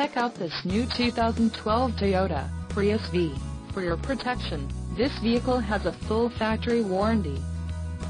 Check out this new 2012 Toyota Prius V. For your protection, this vehicle has a full factory warranty.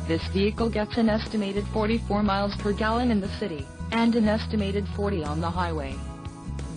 This vehicle gets an estimated 44 miles per gallon in the city, and an estimated 40 on the highway.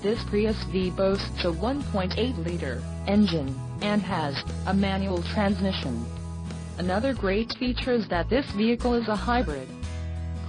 This Prius V boasts a 1.8-liter engine, and has a manual transmission. Another great feature is that this vehicle is a hybrid.